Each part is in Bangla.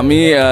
আমি আহ,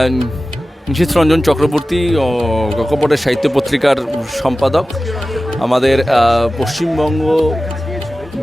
রঞ্জন চক্রবর্তী ও ককপটের সাহিত্য পত্রিকার সম্পাদক। আমাদের পশ্চিমবঙ্গ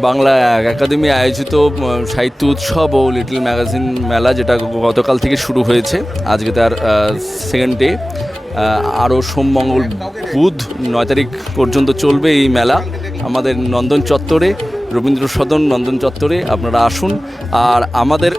বাংলা একাডেমি আয়োজিত সাহিত্য উৎসব ও লিটল ম্যাগাজিন মেলা যেটা গতকাল থেকে শুরু হয়েছে। আজকে তার সেকেন্ড ডে আরও সোম মঙ্গল বুধ নয় তারিখ পর্যন্ত চলবে এই মেলা। আমাদের নন্দন চত্বরে রবীন্দ্র সদন নন্দন চত্বরে আপনারা আসুন। আর আমাদের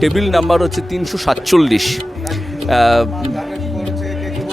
টেবিল নাম্বার হচ্ছে তিনশো সাতচল্লিশ।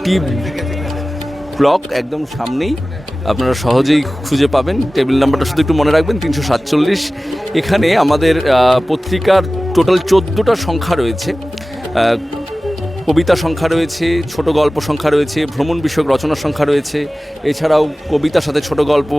টি ব্লক একদম সামনেই। আপনারা সহজেই খুঁজে পাবেন। টেবিল নাম্বারটা শুধু একটু মনে রাখবেন, তিনশো সাতচল্লিশ। এখানে আমাদের পত্রিকার টোটাল চোদ্দোটা সংখ্যা রয়েছে। কবিতা সংখ্যা রয়েছে, ছোট গল্প সংখ্যা রয়েছে, ভ্রমণ বিষয়ক রচনার সংখ্যা রয়েছে। এছাড়াও কবিতার সাথে ছোট গল্প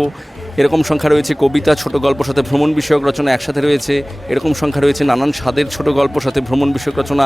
এরকম সংখ্যা রয়েছে কবিতা, ছোট গল্প, সাথে ভ্রমণ বিষয়ক রচনা একসাথে রয়েছে। এরকম সংখ্যা রয়েছে নানান স্বাদের ছোট গল্প, সাথে ভ্রমণ বিষয়ক রচনা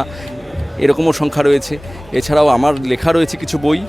এরকমও সংখ্যা রয়েছে। এছাড়াও আমার লেখা রয়েছে কিছু বই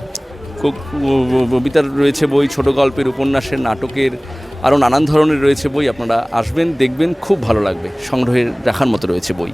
কবিতার রয়েছে বই, ছোট গল্পের উপন্যাসের, নাটকের, আরও নানান ধরনের রয়েছে বই। আপনারা আসবেন, দেখবেন, খুব ভালো লাগবে। সংগ্রহের রাখার মতো রয়েছে বই।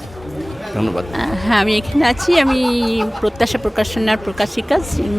ধন্যবাদ। হ্যাঁ আমি এখানে আছি, আমি প্রত্যাশা প্রকাশনার প্রকাশিকা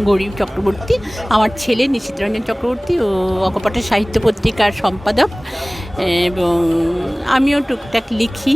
গরিব চক্রবর্তী, আমার ছেলে নিশিত রঞ্জন চক্রবর্তী ও অকপটের সাহিত্য পত্রিকার সম্পাদক, এবং আমিও টুকটাক লিখি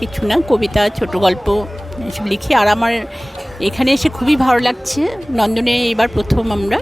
কিছু না, কবিতা, ছোট গল্প, এসব লিখি, আর আমার এখানে এসে খুবই ভালো লাগছে, নন্দনে এবার প্রথম আমরা,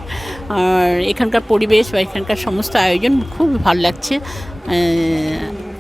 আর এখানকার পরিবেশ বা এখানকার সমস্ত আয়োজন খুব ভালো লাগছে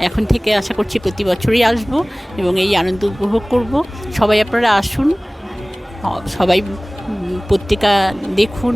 এখন থেকে আশা করছি প্রতি বছরই আসব এবং এই আনন্দ উপভোগ করব। সবাই আপনারা আসুন সবাই পত্রিকা দেখুন,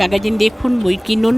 ম্যাগাজিন দেখুন, বই কিনুন,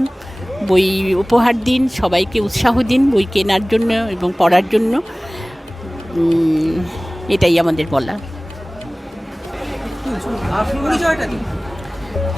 বই উপহার দিন, সবাইকে উৎসাহ দিন, বই কেনার জন্য এবং পড়ার জন্য। এটাই আমাদের বলা।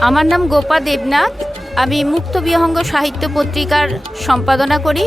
আমার নাম গোপা দেবনাথ। আমি মুক্ত বিহঙ্গ সাহিত্য পত্রিকার সম্পাদনা করি।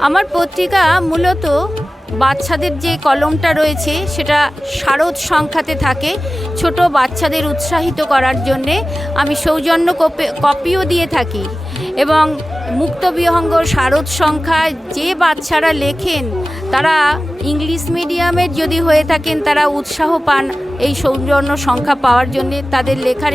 আমার পত্রিকা মূলত বাচ্চাদের যে কলমটা রয়েছে, সেটা শারদ সংখ্যাতে থাকে। ছোট বাচ্চাদের উৎসাহিত করার জন্যে আমি সৌজন্য কপি- কপিও দিয়ে থাকি। এবং মুক্ত বিহঙ্গ শারদ সংখ্যায় যে বাচ্চারা লেখেন, তারা ইংলিশ মিডিয়ামের যদি হয়ে থাকেন, তারা উৎসাহ পান এই সৌজন্য সংখ্যা পাওয়ার জন্যে। তাদের লেখার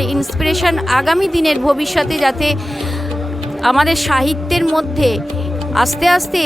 ইন্সপিরেশন আগামী দিনের ভবিষ্যতে যাতে আমাদের সাহিত্যের মধ্যে আস্তে আস্তে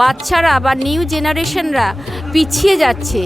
বাচ্চারা বা নিউ জেনারেশনরা পিছিয়ে যাচ্ছে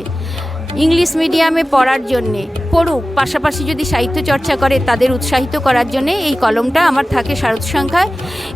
ইংলিশ মিডিয়ামে পড়ার জন্যে। পড়ুক, পাশাপাশি যদি সাহিত্য চর্চা করে, তাদের উৎসাহিত করার জন্যে এই কলমটা আমার থাকে শারদ সংখ্যায়।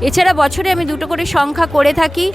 এছাড়া বছরে আমি দুটো করে সংখ্যা করে থাকি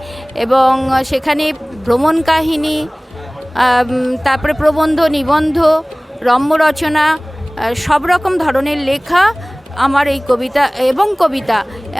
এবং সেখানে ভ্রমণ কাহিনী তারপরে প্রবন্ধ, নিবন্ধ, রম্য রচনা সব রকম ধরনের লেখা আমার এই কবিতা এবং কবিতা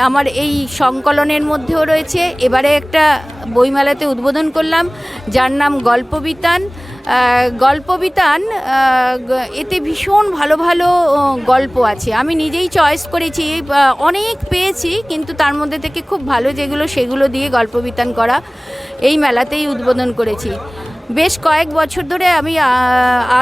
আমার এই সংকলনের মধ্যেও রয়েছে। এবারে একটা বইমেলাতে উদ্বোধন করলাম, যার নাম গল্পবিতান। গল্পবিতান এতে ভীষণ ভালো ভালো গল্প আছে। আমি নিজেই চয়েস করেছি অনেক পেয়েছি, কিন্তু তার মধ্যে থেকে খুব ভালো যেগুলো সেগুলো দিয়ে গল্পবিতান করা এই মেলাতেই উদ্বোধন করেছি। বেশ কয়েক বছর ধরে আমি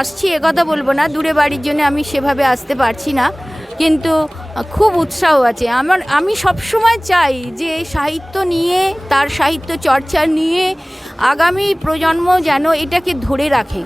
আসছি একথা বলব না, দূরে বাড়ির জন্য আমি সেভাবে আসতে পারছি না। কিন্তু খুব উৎসাহ আছে। আমার, আমি সবসময় চাই যে সাহিত্য নিয়ে, তার সাহিত্য চর্চা নিয়ে আগামী প্রজন্ম যেন এটাকে ধরে রাখে।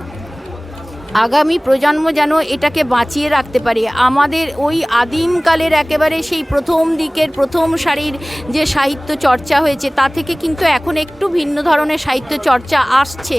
আগামী প্রজন্ম যেন এটাকে বাঁচিয়ে রাখতে পারে। আমাদের ওই আদিমকালের একেবারে সেই প্রথম দিকের, প্রথম সারির যে সাহিত্য চর্চা হয়েছে, তা থেকে কিন্তু এখন একটু ভিন্ন ধরনের সাহিত্য চর্চা আসছে।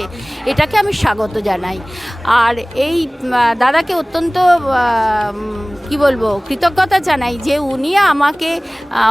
এটাকে আমি স্বাগত জানাই। আর এই দাদাকে অত্যন্ত কি বলব, কৃতজ্ঞতা জানাই যে উনি আমাকে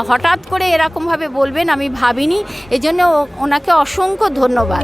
হঠাৎ করে এরকমভাবে বলবেন আমি ভাবিনি। এজন্য ওনাকে অসংখ্য ধন্যবাদ।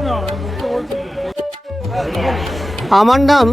আমার নাম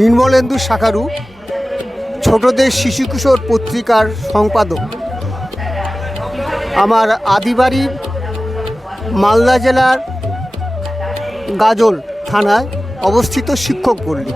নির্মলেন্দু শাকারু ছোটদের শিশু কিশোর পত্রিকার সম্পাদক। আমার আদিবাড়ি মালদা জেলার গাজল থানায় অবস্থিত শিক্ষক পল্লী।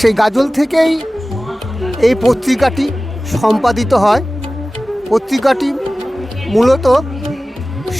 সেই গাজল থেকেই এই পত্রিকাটি সম্পাদিত হয়। পত্রিকাটি মূলত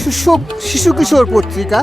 শিশু শিশু কিশোর পত্রিকা,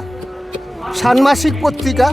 ষান্মাসিক পত্রিকা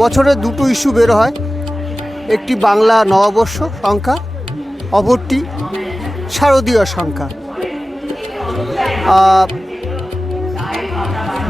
বছরে দুটো ইস্যু বের হয়। একটি বাংলা নববর্ষ সংখ্যা, অপরটি শারদীয় সংখ্যা।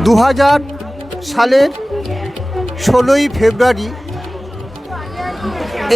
দু হাজার সালের ষোলোই ফেব্রুয়ারি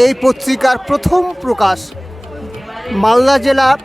এই পত্রিকার প্রথম প্রকাশ মালদা জেলার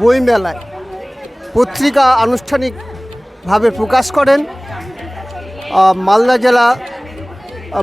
বইমেলায় পত্রিকা আনুষ্ঠানিকভাবে প্রকাশ করেন। মালদা জেলা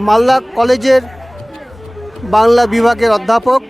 মালদা কলেজের বাংলা বিভাগের অধ্যাপক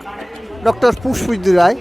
ডক্টর পুষ্পিত রায়।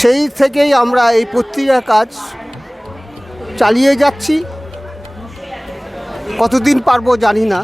সেই থেকেই আমরা এই পত্রিকার কাজ চালিয়ে যাচ্ছি। কতদিন পারব জানি না,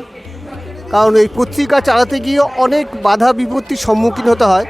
কারণ এই পত্রিকা চালাতে গিয়ে অনেক বাধা বিপত্তির সম্মুখীন হতে হয়।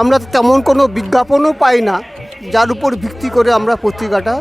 আমরা তেমন কোনো বিজ্ঞাপনও পাই না, যার উপর ভিত্তি করে আমরা পত্রিকাটা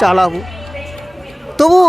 চালাবো। তবু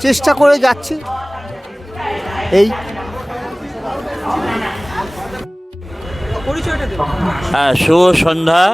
চেষ্টা করে যাচ্ছি। এই। হ্যাঁ শুভ সন্ধ্যা।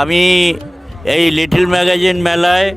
আমি এই লিটল ম্যাগাজিন মেলায়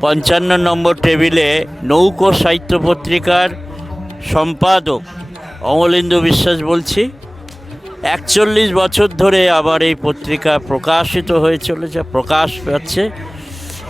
পঞ্চান্ন নম্বর টেবিলে নৌকো সাহিত্য পত্রিকার সম্পাদক অমলেন্দু বিশ্বাস বলছি। একচল্লিশ বছর ধরে আবার এই পত্রিকা প্রকাশিত হয়ে চলেছে প্রকাশ পাচ্ছে।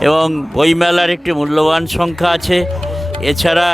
এবং বইমেলার একটি মূল্যবান সংখ্যা আছে। এছাড়া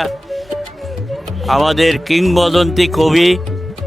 আমাদের কিংবদন্তি কবি,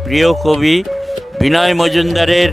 প্রিয় কবি বিনয় মজুমদারের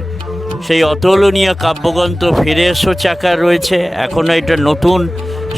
সেই অতুলনীয় কাব্যগ্রন্থ ফিরে এসো চাকা রয়েছে। এখনও এটা নতুন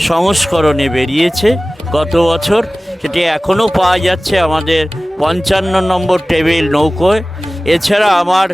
সংস্করণে বেরিয়েছে গত বছর। সেটি এখনও পাওয়া যাচ্ছে আমাদের পঞ্চান্ন নম্বর টেবিল নৌকোয়। এছাড়া আমার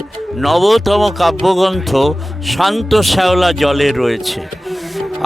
নবতম কাব্যগ্রন্থ শান্ত শ্যাওলা জলে রয়েছে।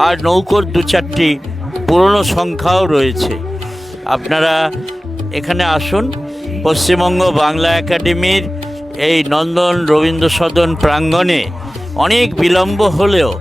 আর নৌকোর দু চারটি পুরনো সংখ্যাও রয়েছে। আপনারা এখানে আসুন। পশ্চিমবঙ্গ বাংলা একাডেমির এই নন্দন রবীন্দ্র সদন প্রাঙ্গণে অনেক বিলম্ব হলেও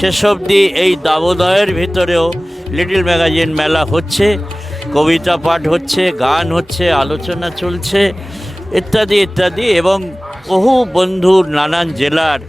শেষ অবধি এই দাবোদয়ের ভিতরেও লিটল ম্যাগাজিন মেলা হচ্ছে, কবিতা পাঠ হচ্ছে, গান হচ্ছে, আলোচনা চলছে, ইত্যাদি ইত্যাদি এবং বহু বন্ধুর নানান জেলার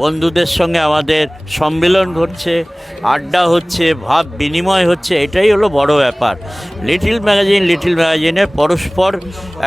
বন্ধুদের সঙ্গে আমাদের সম্মেলন ঘটছে আড্ডা হচ্ছে ভাব বিনিময় হচ্ছে এটাই হলো বড় ব্যাপার। লিটিল ম্যাগাজিন লিটিল ম্যাগাজিনের পরস্পর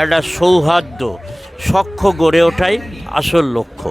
একটা সৌহার্দ্য সখ্য গড়ে ওঠাই আসল লক্ষ্য।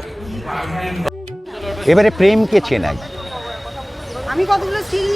এবারে প্রেমকে চেনাই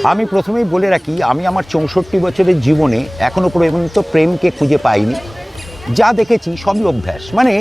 আমি প্রথমেই বলে রাখি আমি আমার চৌষট্টি বছরের জীবনে এখনও পর্যন্ত প্রেমকে খুঁজে পাইনি। যা দেখেছি সবই অভ্যাস। মানে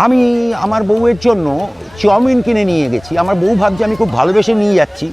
আমি আমার বউয়ের জন্য চাউমিন কিনে নিয়ে গেছি। আমার বউ ভাবছে আমি খুব ভালোবেসে নিয়ে যাচ্ছি।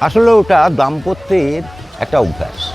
আসলে ওটা দাম্পত্যের একটা অভ্যাস।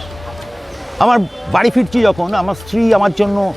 আমার বাড়ি ফিরছি যখন, আমার স্ত্রী আমার জন্য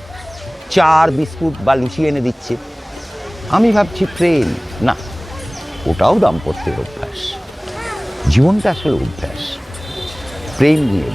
চার বিস্কুট বা লুচি এনে দিচ্ছে। আমি ভাবছি, প্রেম, না, ওটাও দাম্পত্যের অভ্যাস। জীবনটা আসলে অভ্যাস। প্রেম নিয়ে।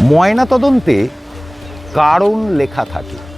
ময়না তদন্তে কারণ লেখা থাকে।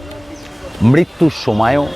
মৃত্যুর সময়ও।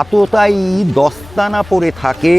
আততাই দস্তানা পরে থাকে,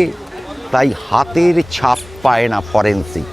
তাই হাতের ছাপ পায় না ফরেন্সিক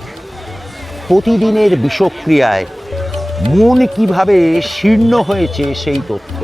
প্রতিদিনের বিষক্রিয়ায় মন কীভাবে শীর্ণ হয়েছে সেই তথ্য।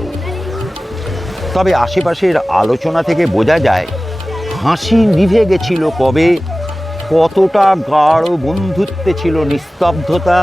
তবে আশেপাশের আলোচনা থেকে বোঝা যায়, হাসি নিভে গেছিল কবে, কতটা গাঢ় বন্ধুত্বে ছিল নিস্তব্ধতা,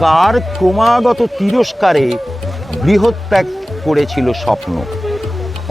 কার ক্রমাগত তিরস্কারে বৃহত্যাগ করেছিল স্বপ্ন।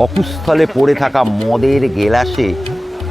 অকুস্থলে পড়ে থাকা মদের গেলাসে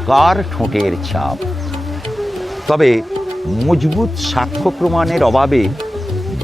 কার ঠোঁটের ছাপ? তবে মজবুত সাক্ষ্য প্রমাণের অভাবে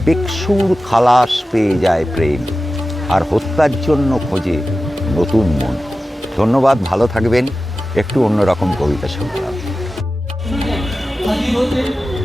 বেকসুর খালাস পেয়ে যায় প্রেম, আর হত্যার জন্য খোঁজে নতুন মন। ধন্যবাদ, ভালো থাকবেন। একটু অন্যরকম কবিতা শুনলাম।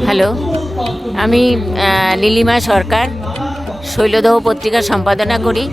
হ্যালো, আমি নীলিমা সরকার, শৈলদহ পত্রিকা সম্পাদনা করি।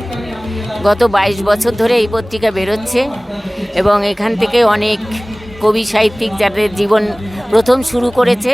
গত বাইশ বছর ধরে এই পত্রিকা বেরোচ্ছে এবং এখান থেকে অনেক কবি সাহিত্যিক যাদের জীবন প্রথম শুরু করেছে,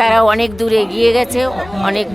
তারা অনেক দূর এগিয়ে গেছে, অনেক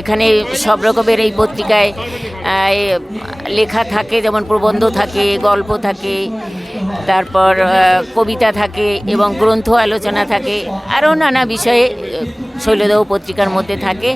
এখানে সব রকমের এই পত্রিকায় লেখা থাকে, যেমন প্রবন্ধ থাকে, গল্প থাকে, তারপর কবিতা থাকে এবং গ্রন্থ আলোচনা থাকে, আরও নানা বিষয়ে শৈলদেহ পত্রিকার মধ্যে থাকে।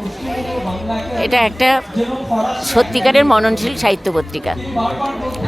এটা একটা সত্যিকারের মননশীল সাহিত্য পত্রিকা।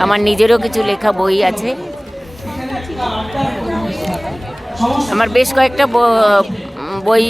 আমার নিজেরও কিছু লেখা বই আছে। আমার বেশ কয়েকটা বই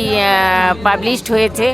পাবলিশড হয়েছে।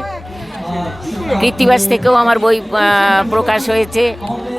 কৃত্তিবাস থেকেও আমার বই প্রকাশ হয়েছে।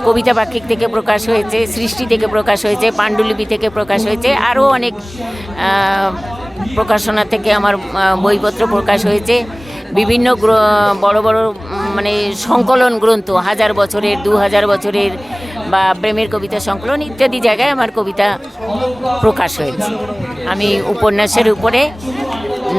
কবিতা পাক্ষিক থেকে প্রকাশ হয়েছে, সৃষ্টি থেকে প্রকাশ হয়েছে, পাণ্ডুলিপি থেকে প্রকাশ হয়েছে, আরও অনেক প্রকাশনা থেকে আমার বইপত্র প্রকাশ হয়েছে। বিভিন্ন বড় বড় মানে সংকলন গ্রন্থ, হাজার বছরের, দু হাজার বছরের, বা প্রেমের কবিতা সংকলন ইত্যাদি জায়গায় আমার কবিতা প্রকাশ হয়েছে। আমি উপন্যাসের উপরে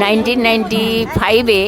নাইনটিন নাইনটি ফাইভে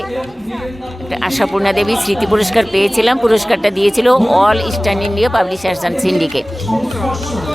আশাপূর্ণা দেবী স্মৃতি পুরস্কার পেয়েছিলাম। পুরস্কারটা দিয়েছিল all eastern India publishers and syndicate.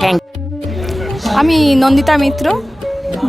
Thank আমি নন্দিতা মিত্র,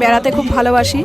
বেড়াতে খুব ভালোবাসি।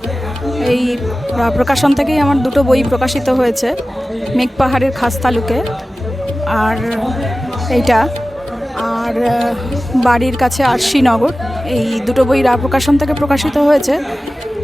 এই প্র- প্রকাশন থেকেই আমার দুটো বই প্রকাশিত হয়েছে, মেঘ পাহাড়ের খাস তালুকে আর এইটা। আর বাড়ির কাছে আরশিনগর, এই দুটো বই রা প্রকাশন থেকে প্রকাশিত হয়েছে।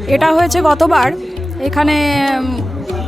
এটা হয়েছে গতবার, এখানে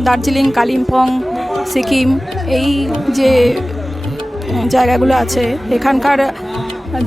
দার্জিলিং, কালিম্পং, সিকিম, এই যে জায়গাগুলো আছে, এখানকার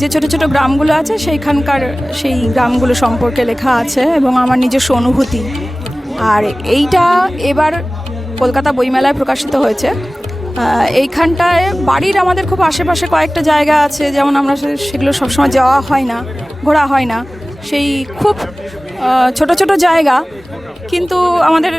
যে ছোট ছোট গ্রামগুলো আছে, সেইখানকার সেই গ্রামগুলো সম্পর্কে লেখা আছে এবং আমার নিজস্ব অনুভূতি। আর এইটা এবার কলকাতা বইমেলায় প্রকাশিত হয়েছে। এইখানটায় বাড়ির আমাদের খুব আশেপাশে কয়েকটা জায়গা আছে, যেমন আমরা সেগুলো সবসময় যাওয়া হয় না, ঘোরা হয় না। সেই খুব ছোট ছোট জায়গা, কিন্তু আমাদের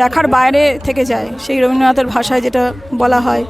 দেখার বাইরে থেকে যায়। সেই রবীন্দ্রনাথের ভাষায় যেটা বলা হয়,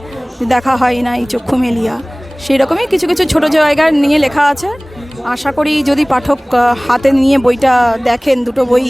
দেখা হয় না এই চক্ষু মেলিয়া। সেই রকমই কিছু কিছু ছোট জায়গায় নিয়ে লেখা আছে। আশা করি যদি পাঠক হাতে নিয়ে বইটা দেখেন দুটো বই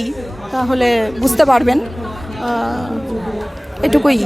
তাহলে বুঝতে পারবেন। এটুকুই।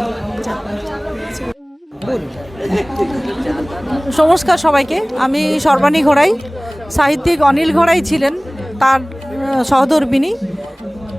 নমস্কার সবাইকে। আমি সর্বাণী ঘোড়াই। সাহিত্যিক অনিল ঘোড়াই ছিলেন তার আহ, সহধর্মিনী।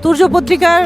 তুর্য পত্রিকার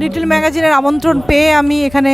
লিটল ম্যাগাজিনের আমন্ত্রণ পেয়ে আমি এখানে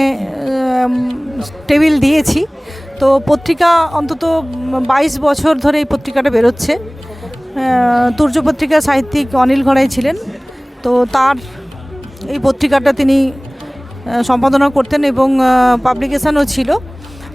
টেবিল দিয়েছি। তো পত্রিকা অন্তত বাইশ বছর ধরে এই পত্রিকাটা বেরোচ্ছে। তুর্য পত্রিকার সাহিত্যিক অনিল ঘোড়াই ছিলেন। তো তার এই পত্রিকাটা তিনি সম্পাদনা করতেন এবং পাবলিকেশনও ছিল।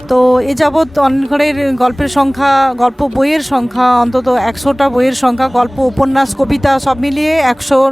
তো এ যাবৎ অনিলঘরের গল্পের সংখ্যা, গল্প বইয়ের সংখ্যা, অন্তত একশোটা বইয়ের সংখ্যা, গল্প, উপন্যাস, কবিতা সব মিলিয়ে একশোর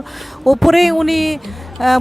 ওপরে উনি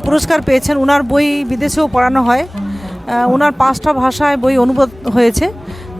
পুরস্কার পেয়েছেন। ওনার বই বিদেশেও পড়ানো হয়। ওনার পাঁচটা ভাষায় বই অনুবাদ হয়েছে।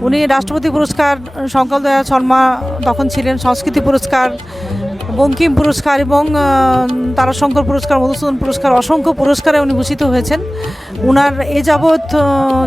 উনি রাষ্ট্রপতি পুরস্কার শঙ্কর দয়াল শর্মা তখন ছিলেন, সংস্কৃতি পুরস্কার, বঙ্কিম পুরস্কার এবং তারাশঙ্কর পুরস্কার, মধুসূদন পুরস্কার, অসংখ্য পুরস্কারে উনি ভূষিত হয়েছেন। ওনার এ যাবৎ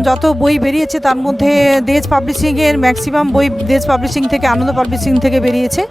যত বই বেরিয়েছে তার মধ্যে দেজ পাবলিশিংয়ের ম্যাক্সিমাম বই দেজ পাবলিশিং থেকে, আনন্দ পাবলিশিং থেকে বেরিয়েছে।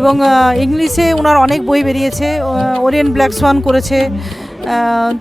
এবং ইংলিশে ওনার অনেক বই বেরিয়েছে। ওরিয়েন্ট ব্ল্যাক সোয়ান করেছে।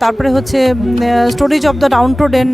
তারপরে হচ্ছে স্টোরিজ অফ দ্য ডাউনটোডেন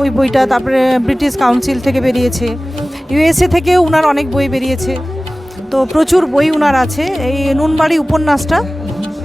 ওই বইটা, তারপরে ব্রিটিশ কাউন্সিল থেকে বেরিয়েছে। ইউএসএ থেকেও ওনার অনেক বই বেরিয়েছে। তো প্রচুর বই ওনার আছে। এই নুনবাড়ি উপন্যাসটা,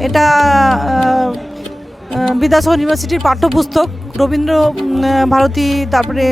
এটা বিদ্যাসাগর ইউনিভার্সিটির পাঠ্যপুস্তক। রবীন্দ্র ভারতী, তারপরে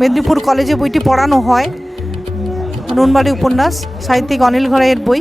মেদিনীপুর কলেজে বইটি পড়ানো হয়। নুনবাড়ি উপন্যাস, সাহিত্যিক অনিল ঘরাইয়ের বই।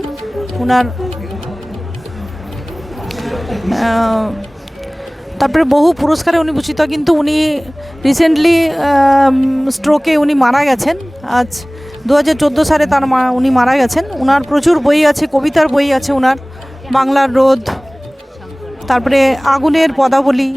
ওনার তারপরে বহু পুরস্কারে উনি ভূষিত কিন্তু উনি রিসেন্টলি স্ট্রোকে উনি মারা গেছেন। আজ দু হাজার চোদ্দ সালে তার মা, উনি মারা গেছেন। ওনার প্রচুর বই আছে, কবিতার বই আছে ওনার বাংলার রোদ তারপরে আগুনের পদাবলী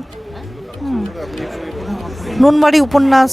নুনবাড়ি উপন্যাস,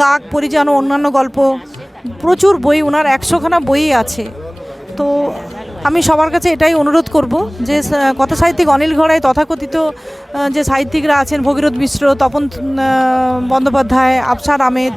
কাক পরিযান ও অন্যান্য গল্প, প্রচুর বই ওনার একশোখানা বই আছে। তো আমি সবার কাছে এটাই অনুরোধ করব যে কথা সাহিত্যিক অনিল ঘড়াই তথাকথিত যে সাহিত্যিকরা আছেন ভগীরথ মিশ্র, তপন বন্দ্যোপাধ্যায়, আফসার আহমেদ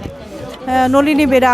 নলিনী বেরা,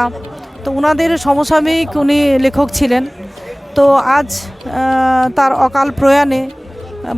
তো ওনাদের সমসাময়িক উনি লেখক ছিলেন। তো আজ তার অকাল প্রয়াণে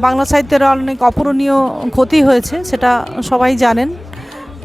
বাংলা সাহিত্যের অনেক অপূরণীয় ক্ষতি হয়েছে, সেটা সবাই জানেন।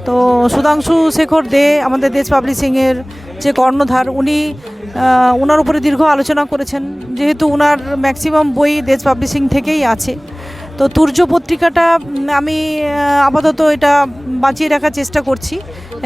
তো সুধাংশু শেখর দে, আমাদের দেশ পাবলিশিংয়ের যে কর্ণধার, উনি ওনার উপরে দীর্ঘ আলোচনা করেছেন, যেহেতু ওনার ম্যাক্সিমাম বই দেশ পাবলিশিং থেকেই আছে। তো তুর্য পত্রিকাটা আমি আপাতত এটা বাঁচিয়ে রাখার চেষ্টা করছি।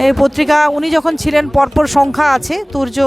এই পত্রিকা, উনি যখন ছিলেন, পরপর সংখ্যা আছে, তুর্য,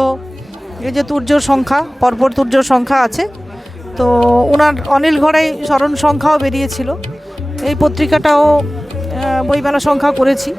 এই যে তুর্যর সংখ্যা, পরপর তুর্যর সংখ্যা আছে। তো ওনার অনিল ঘড়াই স্মরণ সংখ্যাও বেরিয়েছিল। এই পত্রিকাটাও বইমেলা সংখ্যা করেছি।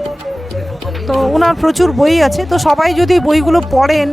তো ওনার প্রচুর বই আছে। তো সবাই যদি বইগুলো পড়েন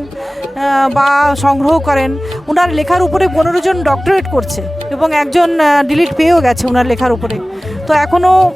বা সংগ্রহ করেন। ওনার লেখার উপরে পনেরো জন ডক্টরেট করছে এবং একজন ডিলিট পেয়েও গেছে ওনার লেখার উপরে। তো এখনও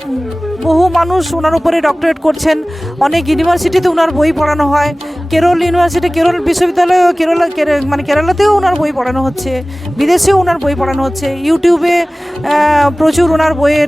বহু মানুষ ওনার উপরে ডক্টরেট করছেন। অনেক ইউনিভার্সিটিতে ওনার বই পড়ানো হয়। কেরল ইউনিভার্সিটি, কেরল বিশ্ববিদ্যালয়েও কেরল, কের- মানে কেরালাতেও ওনার বই পড়ানো হচ্ছে। বিদেশেও ওনার বই পড়ানো হচ্ছে। ইউটিউবে প্রচুর ওনার বইয়ের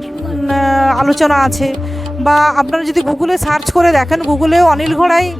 আলোচনা আছে। বা আপনারা যদি গুগলে সার্চ করে দেখেন, গুগলেও অনিল ঘোড়াই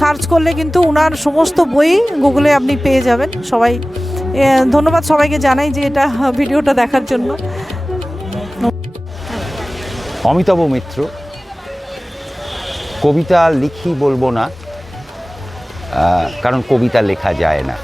সার্চ করলে কিন্তু ওনার সমস্ত বই গুগলে আপনি পেয়ে যাবেন। সবাই ধন্যবাদ সবাইকে জানাই যে এটা ভিডিওটা দেখার জন্য। অমিতাভ মিত্র, কবিতা লিখি বলব না কারণ কবিতা লেখা যায় না।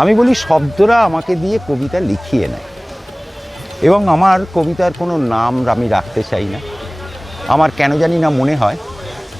আমি বলি শব্দরা আমাকে দিয়ে কবিতা লিখিয়ে নেয়। এবং আমার কবিতার কোনো নাম আমি রাখতে চাই না। আমার কেন জানি না মনে হয়।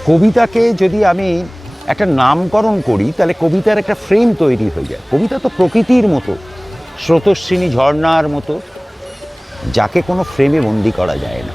কবিতাকে যদি আমি একটা নামকরণ করি, তাহলে কবিতার একটা ফ্রেম তৈরি হয়ে যায়। কবিতা তো প্রকৃতির মতো, স্রোতস্বিনী ঝর্ণার মতো, যাকে কোনো ফ্রেমে বন্দি করা যায় না।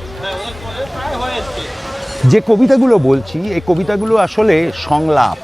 যে কবিতাগুলো বলছি, এই কবিতাগুলো আসলে সংলাপ।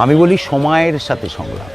আমি বলি সময়ের সাথে সংলাপ।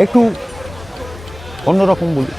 একটু অন্যরকম বলি।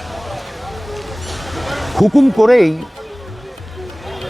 হুকুম করেই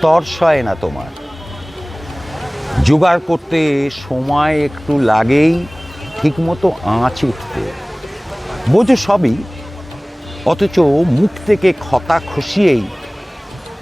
তর্স হয় না তোমার। জোগাড় করতে সময় একটু লাগেই ঠিকমতো আঁচ উঠতে। বোঝো সবই, অথচ মুখ থেকে খতা খসিয়েই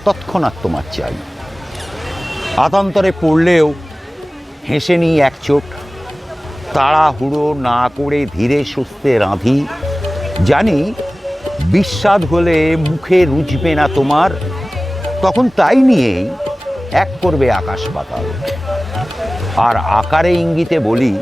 তৎক্ষণাৎ তোমার চাই। আতান্তরে পড়লেও হেসে নিই এক চোট তাড়াহুড়ো না করে ধীরে সুস্থে রাঁধি। জানি, বিস্বাদ হলে মুখে রুচবে না তোমার। তখন তাই নিয়েই এক করবে আকাশ পাতাল। আর আকারে ইঙ্গিতে বলি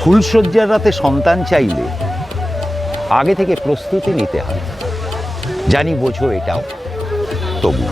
ফুলশয্যার রাতে সন্তান চাইলে আগে থেকে প্রস্তুতি নিতে হয়। জানি বোঝো এটাও, তবু।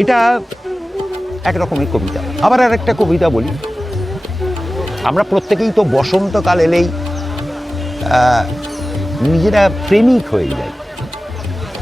এটা একরকমের কবিতা। আবার আর একটা কবিতা বলি। আমরা প্রত্যেকেই তো বসন্তকাল এলেই নিজেরা প্রেমিক হয়ে যাই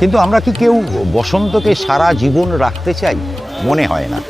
কিন্তু আমরা কি কেউ বসন্তকে সারা জীবন রাখতে চাই? মনে হয় না।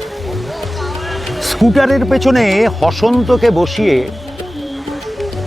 স্কুটারের পেছনে হসন্তকে বসিয়ে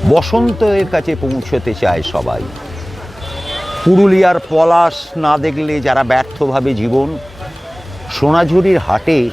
বসন্তের কাছে পৌঁছতে চায় সবাই। পুরুলিয়ার পলাশ না দেখলে যারা ব্যর্থভাবে জীবন, সোনাঝুরির হাটে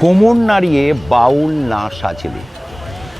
কোমর নাড়িয়ে বাউল না সাজলে।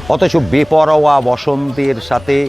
অথচ বেপরোয়া বসন্তের সাথে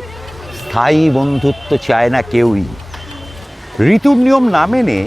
স্থায়ী বন্ধুত্ব চায় না কেউই। ঋতুর নিয়ম না মেনে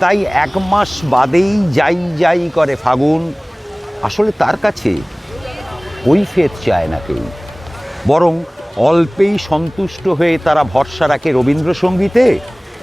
তাই এক মাস বাদেই যাই যাই করে ফাগুন। আসলে তার কাছে কৈফিয়ত চায় না কেউ। বরং অল্পেই সন্তুষ্ট হয়ে তারা ভরসা রাখে রবীন্দ্রসঙ্গীতে,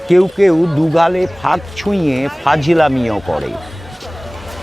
কেউ কেউ দুগালে ফাঁক ছুঁয়ে ফাজিলামিও করে।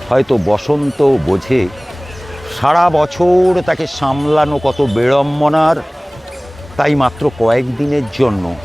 হয়তো বসন্ত বোঝে, সারা বছর তাকে সামলানো কত বিড়ম্বনার তাই মাত্র কয়েকদিনের জন্য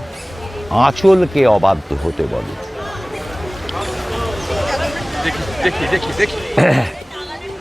আঁচলকে অবাধ্য হতে বলে।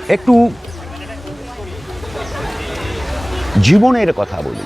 একটু জীবনের কথা বলি।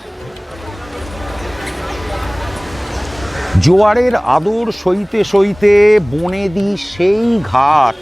জোয়ারের আদর সইতে সইতে বনে দি সেই ঘাট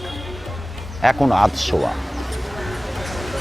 এখন আধশোয়া।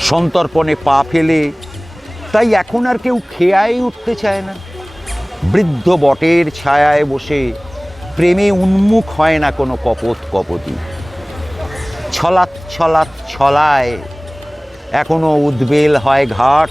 সন্তর্পণে পা ফেলে তাই এখন আর কেউ খেয়াই উঠতে চায় না। বৃদ্ধ বটের ছায়ায় বসে প্রেমে উন্মুখ হয় না কোনো কপত কপতি। ছলাৎ ছলাৎ ছলায় এখনও উদ্বেল হয় ঘাট।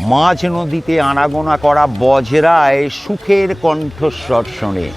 মাঝ নদীতে আনাগোনা করা বজরায় সুখের কণ্ঠস্বর শোনে।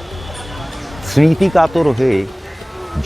স্মৃতিকাতর হয়ে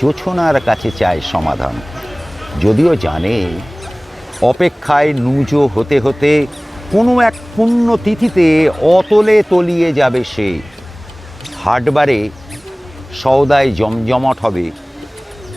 জোছনার কাছে চায় সমাধান। যদিও জানে, অপেক্ষায় নুজো হতে হতে কোনো এক পুণ্য তিথিতে অতলে তলিয়ে যাবে সে। হাটবারে সৌদায় জমজমট হবে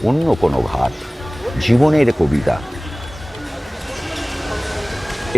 অন্য কোনো ঘাট, জীবনের কবিতা।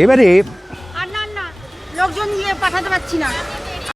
এবারে লোকজন পাঠাতে পারছি না।